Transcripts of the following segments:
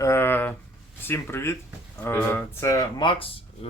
Е, всім привіт. Е, це Макс. Е,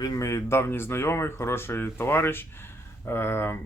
він мій давній знайомий, хороший товариш. Е,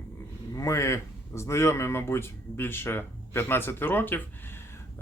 ми знайомі, мабуть, більше 15 років.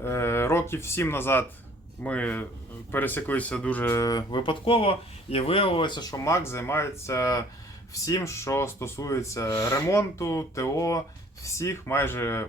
Е, років 7 назад ми пересіклися дуже випадково, і виявилося, що Макс займається всім, що стосується ремонту, ТО, всіх майже е,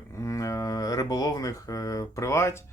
риболовних е, приладь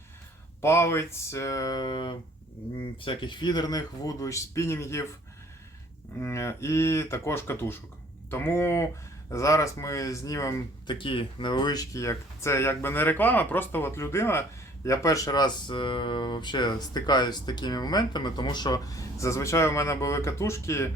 палець, е, всяких фідерних вудочок, спінінгів і також катушок. Тому зараз ми знімемо такі невеличкі, як це якби не реклама, просто от людина. Я перший раз е, вообще стикаюсь з такими моментами, тому що зазвичай у мене були катушки,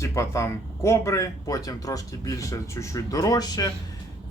типа там кобри, потім трошки більше, чуть-чуть дорожче.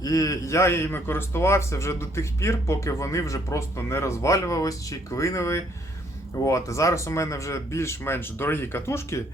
І я їми користувався вже до тих пір, поки вони вже просто не розвалювались чи клинили. От. Зараз у мене вже більш-менш дорогі катушки.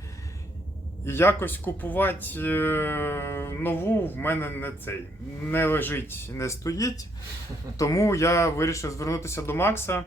І якось купувати е, нову в мене не цей не лежить, не стоїть. Тому я вирішив звернутися до Макса.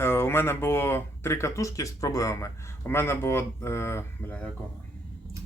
Е, у мене було три катушки з проблемами. У мене було. Е, бля, як воно?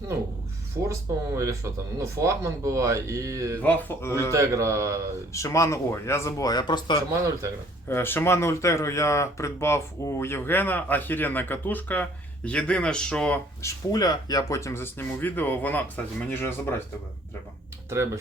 Ну, Форс, по-моему, или что там. Ну, флагман была и Два фо- е, Ультегра. Shimano, о, я забув. Я просто. Шаман Ультегра. Е, Shimano Ultegra я придбав у Євгена, ахіренна катушка. Єдине, що шпуля, я потім засніму відео, вона, кстати, мені же забрати тебе треба. Треба,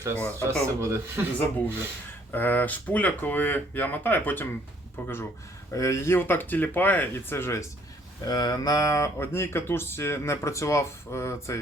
то- все буде. Забув вже. Е, Шпуля, коли я мотаю, потім покажу. е, Її отак тіліпає і це жесть. Е, На одній катушці не працював е, цей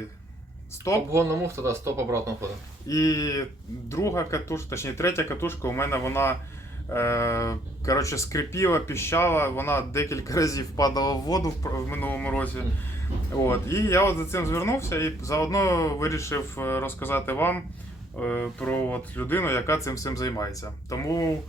стоп. Обгонна муфта, да, стоп обратного хода. І друга катушка, точніше третя катушка, у мене вона е, коротше, скрипіла, піщала, вона декілька разів падала в воду в, минулому році. От. І я от за цим звернувся і заодно вирішив розказати вам про от людину, яка цим всім займається. Тому,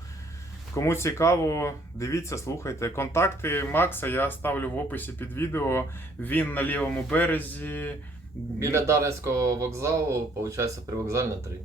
кому цікаво, дивіться, слухайте. Контакти Макса я ставлю в описі під відео. Він на лівому березі. Біля Дарницького вокзалу, получается, привокзальна 3.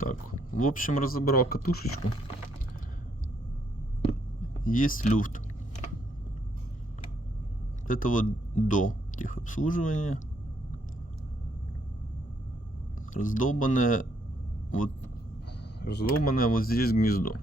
Так, в общем, разобрал катушечку. Есть люфт. Это вот до техобслуживания. Раздолбанное вот раздолбанное вот здесь гнездо.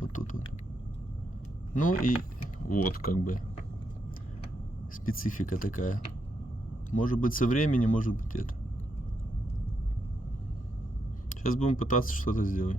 Вот тут вот. Ну и вот как бы специфика такая. Может быть со временем, может быть это. Сейчас будем пытаться что-то сделать.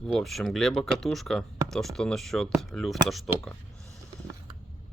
В общем, Глеба катушка, то, что насчет люфта штока.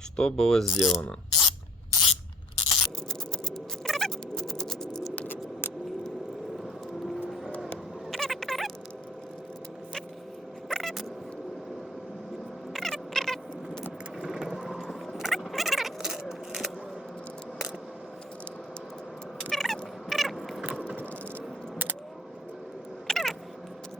Что было сделано?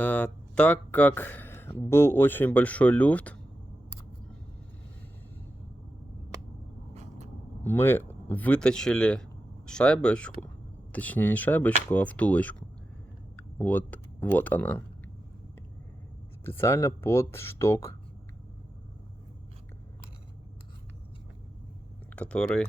А, так как был очень большой люфт, мы выточили шайбочку, точнее не шайбочку, а втулочку. Вот, вот она. Специально под шток, который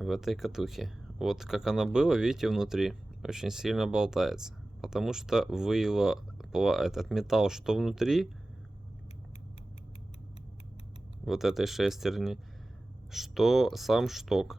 в этой катухе. Вот как она была, видите, внутри очень сильно болтается. Потому что выило пла- этот металл, что внутри вот этой шестерни, что сам шток.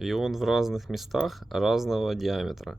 И он в разных местах разного диаметра.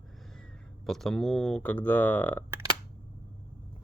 Потому когда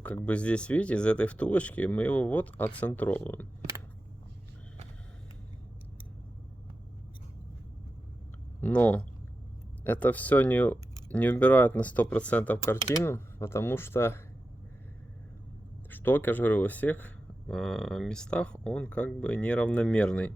как бы здесь, видите, из этой втулочки мы его вот отцентровываем. Но это все не, не убирает на 100% картину, потому что шток, я же говорю, во всех э, местах он как бы неравномерный.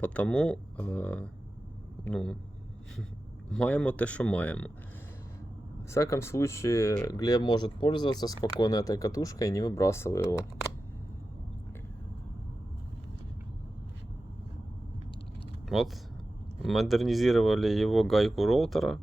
Потому, э, ну, маємо те, що маємо. В всяком случае, Глеб может пользоваться спокойно этой катушкой, не выбрасывая его. Вот Модернизировали его гайку роутера.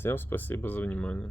Всем спасибо за внимание.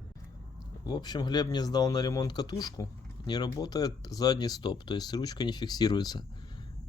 В общем, Глеб не сдал на ремонт катушку. Не работает задний стоп, то есть ручка не фиксируется.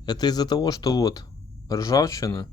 Это из-за того, что вот ржавчина,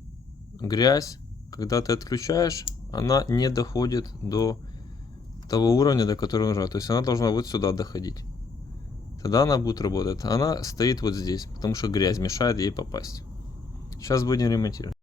грязь, когда ты отключаешь, она не доходит до того уровня, до которого нужна. То есть она должна вот сюда доходить. Тогда она будет работать. Она стоит вот здесь, потому что грязь мешает ей попасть. Сейчас будем ремонтировать.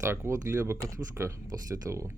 Так, вот Глеба катушка после того.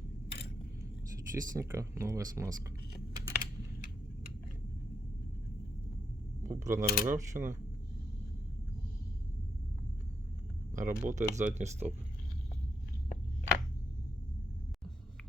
Все чистенько, новая смазка. Убрана ржавчина. Работает задний стоп.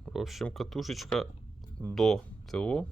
В общем, катушечка до ТО.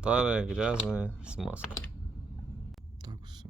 Старая грязная смазка. Так, все.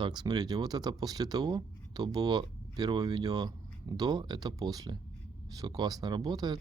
Так, смотрите, вот это после того, то было первое видео до, это после. Все классно работает.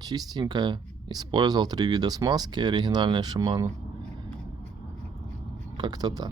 Чистенькое. Использовал три вида смазки, оригинальная Shimano. Как-то так.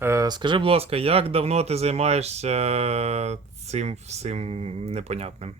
Е, Скажи, будь ласка, як давно ти займаєшся цим всім непонятним?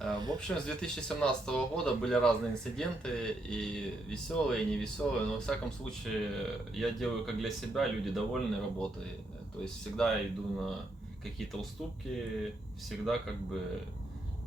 Э, В общем, с 2017 года были разные инциденты, и веселые, и невеселые, но во всяком случае я делаю как для себя, люди довольны работой. То есть всегда иду на какие-то уступки, всегда как бы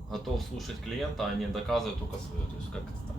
готов слушать клиента, а не доказывать только свое. То есть как-то так.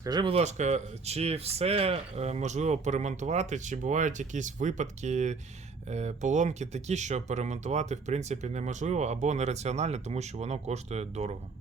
Скажи, будь ласка, чи все е, можливо поремонтувати, чи бувають якісь випадки, поломки такі, що поремонтувати в принципі неможливо або нераціонально, тому що воно коштує дорого.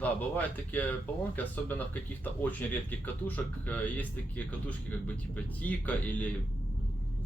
Да, бывают такие поломки, особенно в каких-то очень редких катушек. Э, Есть такие катушки, как бы типа Тика или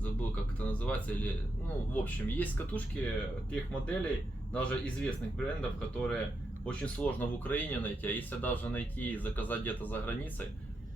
забыл, как это называется, или, ну, в общем, есть катушки тех моделей, даже известных брендов, которые очень сложно в Украине найти, а если даже найти и заказать где-то за границей,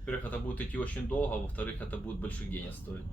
во-первых, это будет идти очень долго, а во-вторых, это будет больших денег стоить.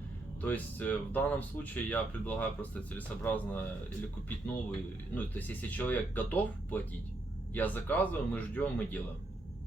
То есть э, в данном случае я предлагаю просто целесообразно или купить новый, ну, то есть если человек готов платить, я заказываю, мы ждем, мы делаем.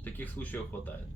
Таких случаев хватает.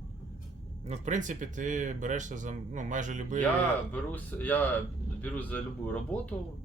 Ну, в принципі, ти берешся за ну, майже любий. Я берусь, я берусь за любую работу.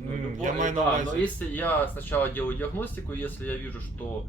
Ну, М, любой- я маю на да, увазі. но если я сначала делаю диагностику, если я вижу, что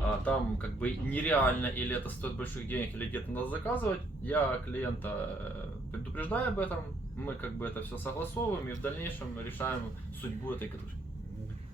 а, там как бы нереально или это стоит больших денег или где-то надо заказывать, я клиента э, предупреждаю об этом, мы как бы это все согласовываем и в дальнейшем решаем судьбу этой катушки.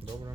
Добре.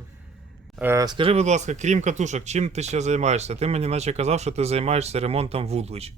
Е, скажи, будь ласка, крім катушок, чим ти ще займаєшся? Ти мені наче казав, що ти займаєшся ремонтом вудлич.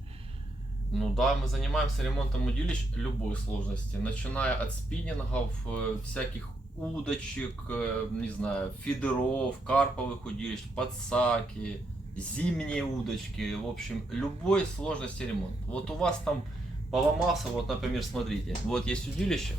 Ну да, мы занимаемся ремонтом удилищ любой сложности, начиная от спиннингов, э, всяких удочек, э, не знаю, фидеров, карповых удилищ, подсаки, зимние удочки, в общем, любой сложности ремонт. Вот у вас там поломался, вот, например, смотрите, вот есть удилище.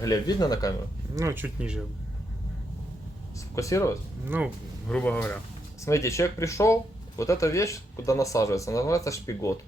Глеб, видно на камеру? Ну, чуть ниже. Сфокусировать? Ну, грубо говоря. Смотрите, человек пришел, вот эта вещь, куда насаживается, называется шпигот.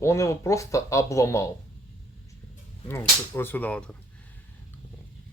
Он его просто обломал. Ну, вот сюда вот так.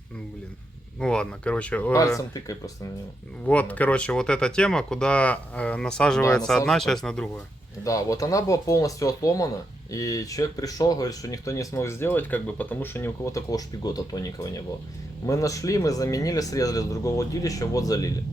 Ну, блин. Ну ладно, короче. э, Пальцем тыкай просто на него. Вот, Да. короче, вот эта тема, куда э, насаживается Да, одна насаживается. часть на другую. Да, вот она была полностью отломана, и человек пришел, говорит, что никто не смог сделать, как бы, потому что ни у кого такого шпигота тоненького не было. Мы нашли, мы заменили, срезали с другого удилища, вот залили.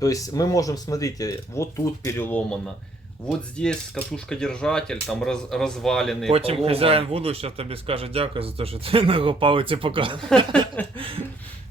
То есть мы можем, смотрите, вот тут переломано, вот здесь катушка-держатель, там раз, разваленные, Потім поломаны. хазяїн вудлища тобі скаже дякую за те, що ти на його палиці показав.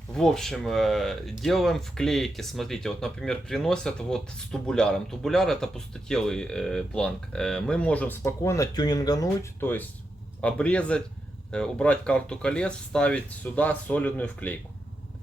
В общем, э, делаем вклейки. Смотрите, вот, например, приносят вот с тубуляром. Тубуляр это пустотелый э, планк. Э, мы можем спокойно тюнингануть, то есть обрезать, э, убрать карту колец, вставить сюда солидную вклейку.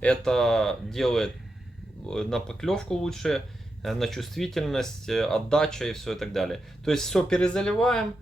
Это делает на поклевку лучше, на чувствительность, отдача и все и так далее. То есть все перезаливаем,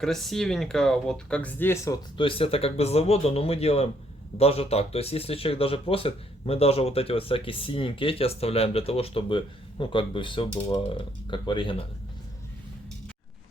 красивенько, вот как здесь вот. То есть это как бы завода, но мы делаем даже так. То есть, если человек даже просит, мы даже вот эти вот всякие синенькие эти оставляем для того, чтобы, ну, как бы все было как в оригинале.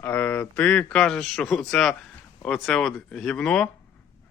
Е, ти кажеш, що оця, оце от гівно.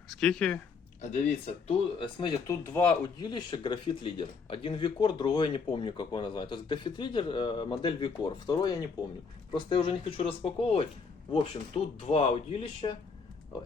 Скільки? А Дивіться, тут, е, смотрите, тут два удилища графит лидер. Один Викор, другой я не помню, какое название. То есть графит лидер, э, модель Викор, второй я не помню. Просто я уже не хочу распаковывать. В общем, тут два удилища.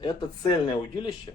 Это цельное удилище.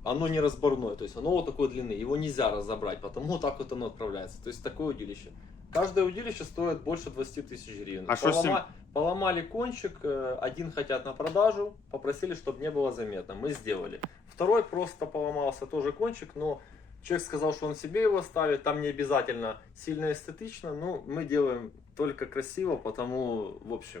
Оно не разборное, то есть оно вот такой длины. Его нельзя разобрать, потому вот так вот оно отправляется. То есть такое удилище. Каждое удилище стоит больше 20 тысяч гривен. А что с ним? Полома- Поломали кончик, э, один хотят на продажу, попросили, чтобы не было заметно. Мы сделали. Второй просто поломался тоже кончик, но человек сказал, что он себе его ставит. Там не обязательно сильно эстетично, но мы делаем только красиво, потому, в общем,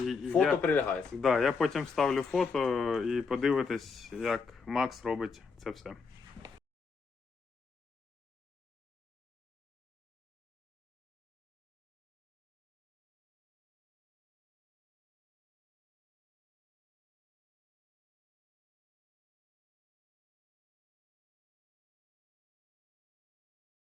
І, і фото я, прилагается. да, я потім вставлю фото і подивитись, як Макс робить це все.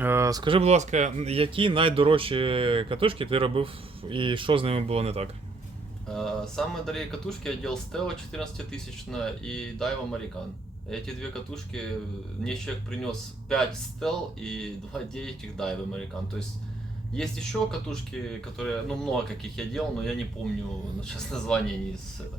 Е, Скажи, будь ласка, які найдорожчі катушки ти робив і що з ними було не так? Э, Самые дорогие катушки я делал Stella 14 тысячно и Daiwa American. Эти две катушки, э, мне человек принес 5 Stell и 2 этих Daiwa American. То есть есть еще катушки, которые, ну много каких я делал, но я не помню ну, сейчас название не с это.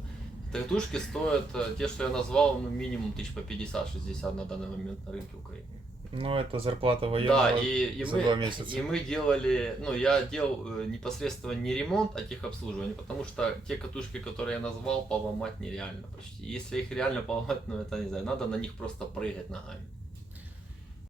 Эти катушки стоят, э, те, что я назвал, ну минимум тысяч по 50-60 на данный момент на рынке Украины. Ну, це зарплата воєнного. Да, и, и, за мы, два месяца. и мы делали, ну, я делал э, непосредственно не ремонт, а техобслуживание, потому что те катушки, которые я назвал, поломать нереально почти. Если их реально поломать, ну, это не знаю, надо на них просто прыгать ногами.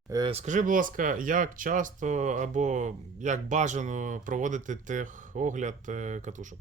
Е, Скажи, будь ласка, як часто або як бажано проводити техогляд е, катушок?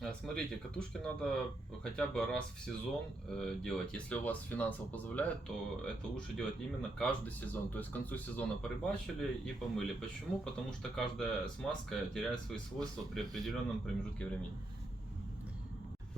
А, Смотрите, катушки надо хотя бы раз в сезон э, делать. Если у вас финансово позволяет, то это лучше делать именно каждый сезон. То есть к концу сезона порыбачили и помыли. Почему? Потому что каждая смазка теряет свои свойства при определенном промежутке времени.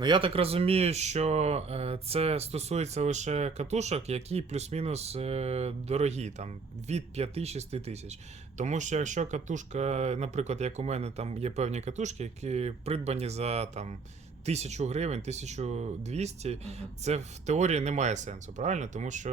Ну я так розумію, що е, це стосується лише катушок, які плюс-мінус е, дорогі, там від 5-6 тисяч. Тому що якщо катушка, наприклад, як у мене там є певні катушки, які придбані за там 1000 гривень, 1200, це в теорії не має сенсу, правильно? Тому що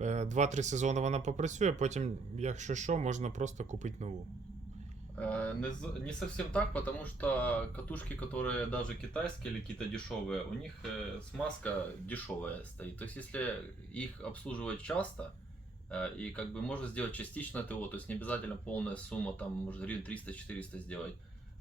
е, 2-3 сезони вона попрацює, потім, якщо що, можна просто купити нову. Э, Не, не совсем так, потому что катушки, которые даже китайские или какие-то дешевые, у них э, смазка дешевая стоит. То есть если их обслуживать часто, э, и как бы можно сделать частично ТО, то есть не обязательно полная сумма, там гривен 300-400 сделать.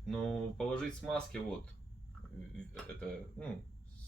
Но положить смазки вот, это, ну,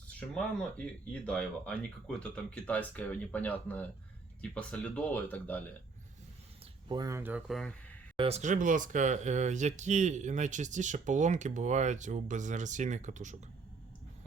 Shimano и, и Daiwa, а не какое-то там китайское непонятное, типа солидола и так далее. Понял, дякую. Е, Скажи, будь ласка, е, які найчастіше поломки бувають у безгарантійних катушок?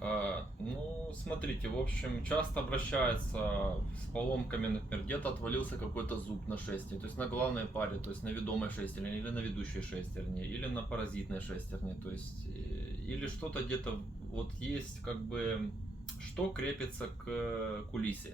А, ну, смотрите, в общем, часто обращаются с поломками, например, где-то отвалился какой-то зуб на шестерне, то есть на главной паре, то есть на ведомой шестерне, или на ведущей шестерне, или на паразитной шестерне, то есть, э, или что-то где-то, вот есть как бы, что крепится к э, кулисе.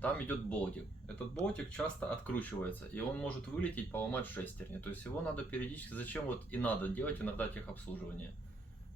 Там идет болтик. Этот болтик часто откручивается, и он может вылететь, поломать шестерни. То есть его надо периодически, зачем вот и надо делать иногда техобслуживание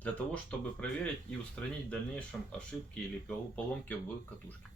для того, чтобы проверить и устранить в дальнейшем ошибки или пол- поломки в катушке.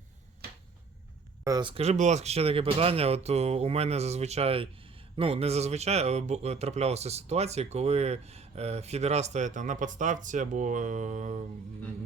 Е, Скажи, будь ласка, ще таке питання. От у у мене зазвичай, ну не зазвичай, але бу- е, траплялися ситуації, коли е, фідера стоять там на подставці або е,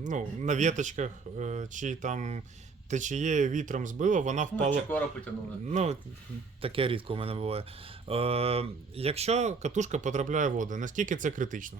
ну, на віточках, е, чи там течією вітром збило, вона Ну, впала. чекора потянула. Ну, таке рідко у мене буває. Е, якщо катушка потрапляє в воду, наскільки це критично?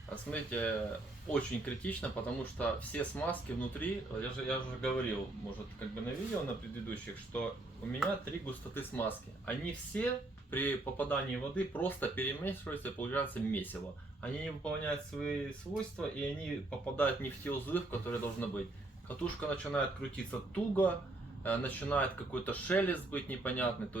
А смотрите, очень критично, потому что все смазки внутри, я же, я уже говорил, может, как бы на видео на предыдущих, что у меня три густоты смазки. Они все при попадании воды просто перемешиваются и получается месиво. Они не выполняют свои свойства и они попадают не в те узлы, в которые должны быть. Катушка начинает крутиться туго, э, начинает какой-то шелест быть непонятный, то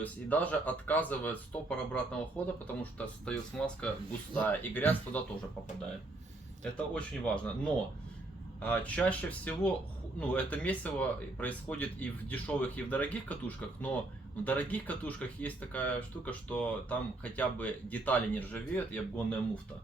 есть и даже отказывает стопор обратного хода, потому что стоит смазка густая, и грязь туда тоже попадает. Это очень важно. Но а, чаще всего, ну, это месиво происходит и в дешевых, и в дорогих катушках, но в дорогих катушках есть такая штука, что там хотя бы детали не ржавеют и обгонная муфта.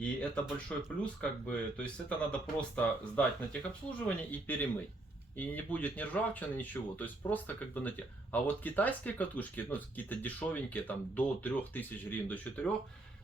И это большой плюс, как бы, то есть это надо просто сдать на техобслуживание и перемыть. и не будет ни ржавчины, ничего. То есть просто как бы на те. А вот китайские катушки, ну, какие-то дешевенькие, там, до 3000 гривен, до 4,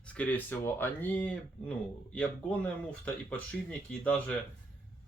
скорее всего, они, ну, и обгонная муфта, и подшипники, и даже,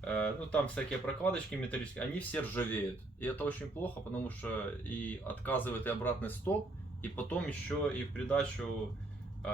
э, ну, там всякие прокладочки металлические, они все ржавеют. И это очень плохо, потому что и отказывает и обратный стоп, и потом еще и в придачу,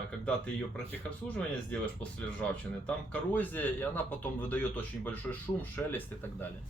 когда ты ее протехобслуживание сделаешь после ржавчины, там коррозия, и она потом выдает очень большой шум, шелест и так далее.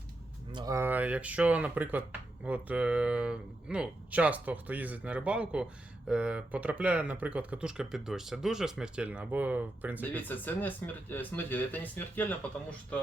А якщо, наприклад, от, е, ну, часто хто їздить на рибалку, е, потрапляє, наприклад, катушка під дощ, це дуже смертельно, або, в принципі. Дивіться, це не смерть... смотрите, это не смертельно, потому что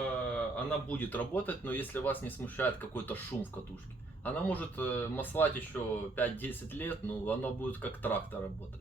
она будет работать, но если вас не смущает какой-то шум в катушке. Она может э, маслать еще 5-10 лет, но она будет как трактор работать.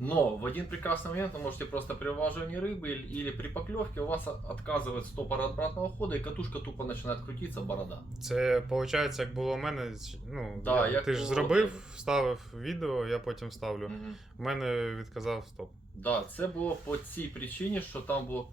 Но в один прекрасный момент вы можете просто при вылаживании рыбы или, или при поклевке у вас от- отказывает стопор обратного хода, и катушка тупо начинает крутиться, борода. Це виходить, як було у мене. Ну, Да, я, як ти ж було, зробив, так. вставив відео, я потім вставлю. У мене відказав стоп. Да, це було по цій причині, що там було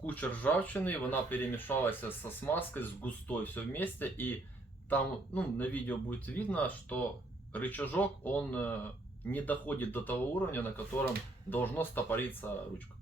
куча ржавчини, вона перемішалася со смазкой, з густой, все вместе, і там, ну, на видео будет видно, что рычажок, он э, не доходит до того уровня, на котором должно стопориться ручка.